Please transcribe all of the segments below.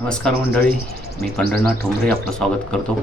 नमस्कार मंडळी मी पंढरनाथ ठोंबरे आपलं स्वागत करतो.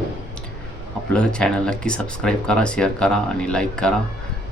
आपलं चॅनल नक्की सबस्क्राईब करा शेअर करा आणि लाईक करा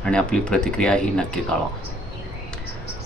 आणि आपली प्रतिक्रियाही नक्की कळवा.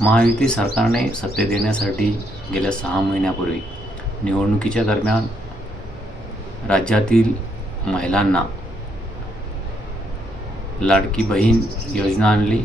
महायुती सरकारने सत्तेत देण्यासाठी गेल्या सहा महिन्यापूर्वी निवडणुकीच्या दरम्यान राज्यातील महिलांना लाडकी बहीण योजना आणली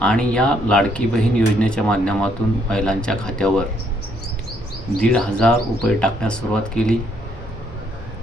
आणि या लाडकी बहीण योजनेच्या माध्यमातून महिलांच्या खात्यावर दीड हजार रुपये टाकण्यास सुरुवात केली.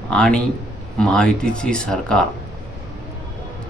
आणि महायुतीची सरकार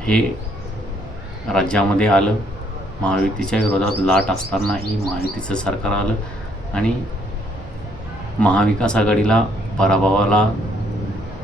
हे राज्यामध्ये आलं. महायुतीच्या विरोधात लाट असतानाही महायुतीचं सरकार आलं. आणि महाविकास आघाडीला पराभवाला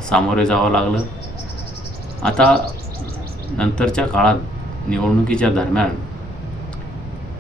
सामोरे जावं लागलं. आता नंतरच्या काळात निवडणुकीच्या दरम्यान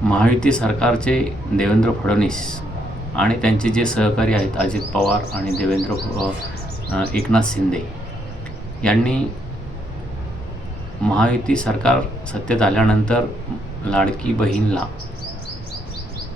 महायुती सरकारचे देवेंद्र फडणवीस आणि त्यांचे जे सहकारी आहेत अजित पवार आणि देवेंद्र एकनाथ शिंदे यांनी महायुती सरकार सत्तेत आल्यानंतर लाडकी बहीणला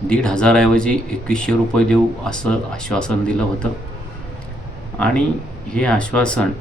दीड हजारऐवजी एकवीसशे रुपये देऊ असं आश्वासन दिलं होतं. आणि हे आश्वासन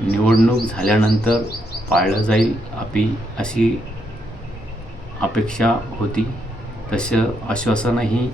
निवडणूक झाल्यानंतर पाळलं जाईल आपी अशी अपेक्षा होती. तसं आश्वासनही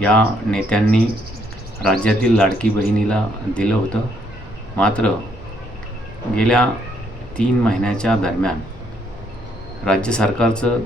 या नेत्यांनी राज्यातील लाडकी बहिणीला दिलं होतं. मात्र गेल्या तीन महिन्याच्या दरम्यान राज्य सरकारचं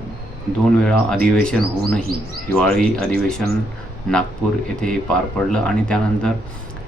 दोन वेळा अधिवेशन होऊनही हिवाळी अधिवेशन नागपूर येथे पार पडलं आणि त्यानंतर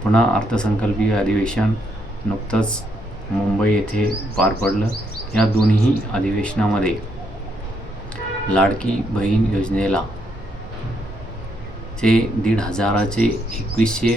पुन्हा अर्थसंकल्पीय अधिवेशन नुकतंच मुंबई येथे पार पडलं. या दोन्ही अधिवेशनामध्ये लाडकी बहीण योजनेला चे दीड हजाराचे एकवीसशे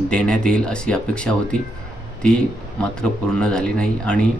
देण्यात येईल अशी अपेक्षा होती. ती मात्र पूर्ण झाली नाही आणि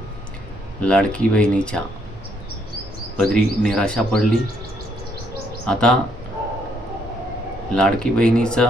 लाडकी बहिणीच्या पदरी निराशा पडली. आता लाडकी बहिणीचा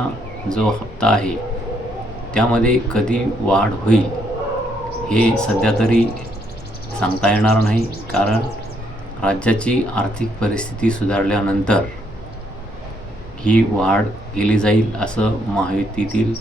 जो हप्ता आहे त्यामध्ये कधी वाढ होईल हे सध्या तरी सांगता येणार नाही कारण राज्याची आर्थिक परिस्थिती सुधारल्यानंतर ही वाढ केली जाईल असं महायुतीतील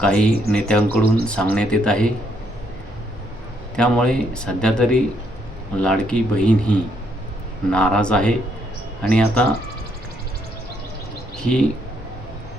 काही नेत्यांकडून सांगण्यात येत आहे. त्यामुळे सध्या तरी लाडकी बहीण ही नाराज आहे आणि आता ही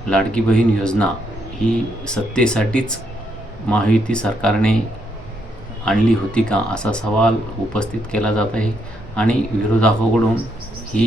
लाडकी बहीण योजना ही सत्तेसाठीच महायुती सरकारने आणली होती का असा सवाल उपस्थित केला जात आहे आणि विरोधकाकडून ही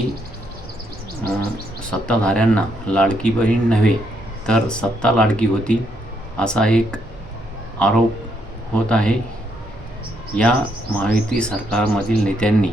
सत्ताधाऱ्यांना लाडकी बहीण नव्हे तर सत्ता लाडकी होती असा एक आरोप होत आहे. या महायुती सरकारमधील नेत्यांनी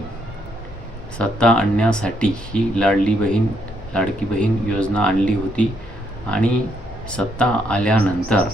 सत्ता आणण्यासाठी ही लाडली बहीण लाडकी बहीण योजना आणली होती आणि सत्ता आल्यानंतर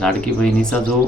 लाडकी बहिणीचा जो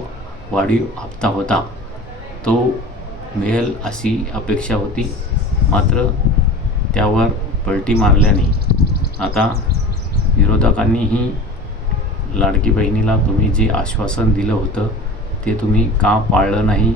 वाढीव हप्ता होता तो मिळेल अशी अपेक्षा होती. मात्र त्यावर पलटी मारल्याने आता विरोधकांनीही लाडकी बहिणीला तुम्ही जे आश्वासन दिलं होतं ते तुम्ही का पाळलं नाही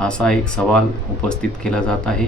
असा एक सवाल उपस्थित केला जात आहे.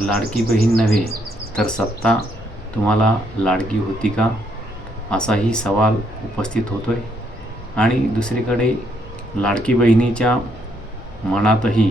लाडकी बहीण नव्हे तर सत्ता तुम्हाला लाडकी होती का असाही सवाल उपस्थित होतो आहे आणि दुसरीकडे लाडकी बहिणीच्या मनातही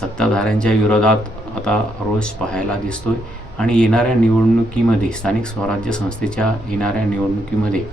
सत्ताधाऱ्यांच्या विरोधात आता रोष पाहायला दिसतोय. आणि येणाऱ्या निवडणुकीमध्ये स्थानिक स्वराज्य संस्थेच्या येणाऱ्या निवडणुकीमध्ये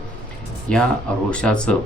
या रोषाचं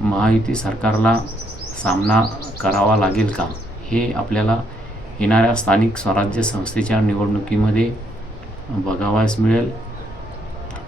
महायुती सरकारला सामना करावा लागेल का? हे आपल्याला येणाऱ्या स्थानिक स्वराज्य संस्थेच्या निवडणुकीमध्ये बघावयास मिळेल.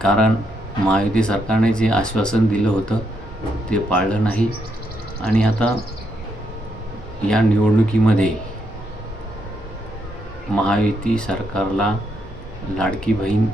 कारण महायुती सरकारने जे आश्वासन दिलं होतं ते पाळलं नाही. आणि आता या निवडणुकीमध्ये महायुती सरकारला लाडकी बहीण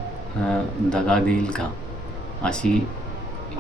दगा देईल का? अशी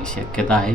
शक्यता आहे.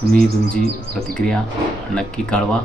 तुम्ही तुमची प्रतिक्रिया नक्की कळवा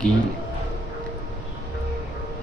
की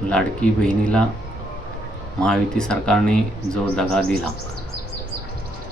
लाडकी बहिणीला महायुती सरकारने जो दगा दिला.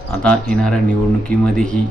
आता येणाऱ्या निवडणुकीमध्येही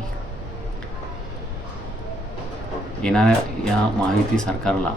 येणाऱ्या या महायुती सरकारला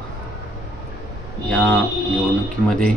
या निवडणुकीमध्ये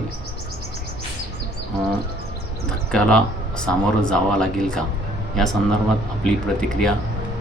धक्क्याला सामोरं जावं लागेल का? या संदर्भात आपली प्रतिक्रिया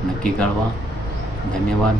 नक्की कळवा. धन्यवाद.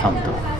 थांबतो.